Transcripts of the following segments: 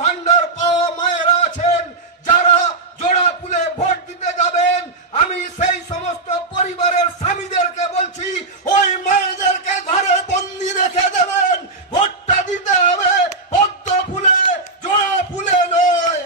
ভান্ডার পাওয়া মায়েরা আছেন, যারা জোড়া ফুলে ভোট দিতে যাবেন। আমি সেই সমস্ত পরিবারের স্বামীদেরকে বলছি, ওই মায়েদেরকে ঘরে বন্দি রেখে দেবেন। ভোটটা দিতে হবে ফুলে নয়।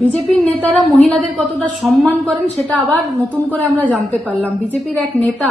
বিজেপির নেতারা মহিলাদের কতটা সম্মান করেন সেটা আবার নতুন করে আমরা জানতে পারলাম। বিজেপির এক নেতা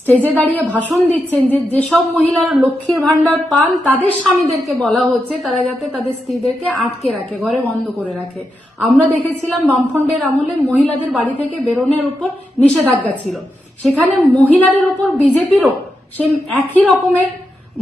স্টেজে দাঁড়িয়ে ভাষণ দিচ্ছেন যে, যেসব মহিলারা লক্ষ্মীর ভান্ডার পান, তাদের স্বামীদেরকে বলা হচ্ছে, তারা যাতে তাদের স্ত্রীদেরকে আটকে রাখে, ঘরে বন্ধ করে রাখে। আমরা দেখেছিলাম বামফ্রন্টের আমলে মহিলাদের বাড়ি থেকে বেরোনোর উপর নিষেধাজ্ঞা ছিল। সেখানে মহিলাদের উপর বিজেপিরও সে একই রকমের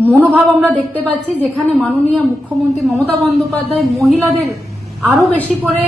মনোভাব আমরা দেখতে পাচ্ছি, যেখানে মাননীয় মুখ্যমন্ত্রী মমতা বন্দ্যোপাধ্যায় মহিলাদের আরও বেশি করে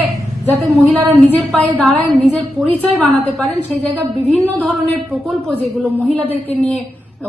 যাতে মহিলারা নিজের পায়ে দাঁড়ায়, নিজের পরিচয় বানাতে পারেন, সেই জায়গায় বিভিন্ন ধরনের প্রকল্প যেগুলো মহিলাদেরকে নিয়ে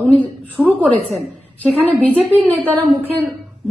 উনি শুরু করেছেন, সেখানে বিজেপির নেতারা মুখের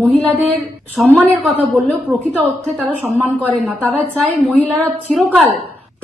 মহিলাদের সম্মানের কথা বললেও প্রকৃত অর্থে তারা সম্মান করে না। তারা চায় মহিলারা চিরকাল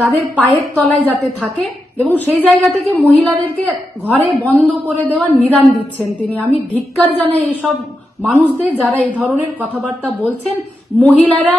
তাদের পায়ের তলায় যাতে থাকে এবং সেই জায়গা থেকে মহিলাদেরকে ঘরে বন্ধ করে দেওয়ার নিদান দিচ্ছেন তিনি। আমি ধিক্কার জানাই এইসব মানুষদের যারা এই ধরনের কথাবার্তা বলছেন, মহিলারা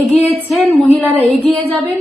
এগিয়েছেন, মহিলারা এগিয়ে যাবেন,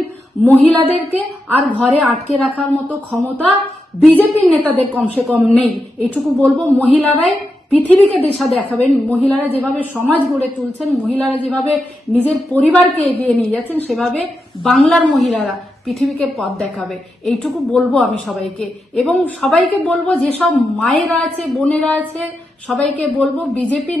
মহিলাদেরকে আর ঘরে আটকে রাখার মতো ক্ষমতা বিজেপির নেতাদের কমসে কম নেই। এটুকু বলব, মহিলারাই পৃথিবীকে দিশা দেখাবেন, মহিলারা যেভাবে সমাজ গড়ে তুলছেন, মহিলারা যেভাবে নিজের পরিবারকে এগিয়ে নিয়ে যাচ্ছেন, সেভাবে বাংলার মহিলারা পৃথিবীকে পথ দেখাবে। এইটুকু বলব আমি সবাইকে। এবং সবাইকে বলব, যেসব মায়েরা আছে, বোনেরা আছে, সবাইকে বলব, বিজেপির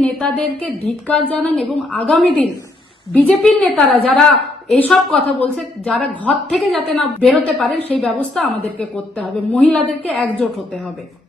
নেতাদেরকে ধিক্কার জানান এবং আগামী দিন বিজেপির নেতারা যারা এইসব কথা বলছে, যারা ঘর থেকে যাতে না বেরোতে পারেন, সেই ব্যবস্থা আমাদেরকে করতে হবে। মহিলাদেরকে একজোট হতে হবে।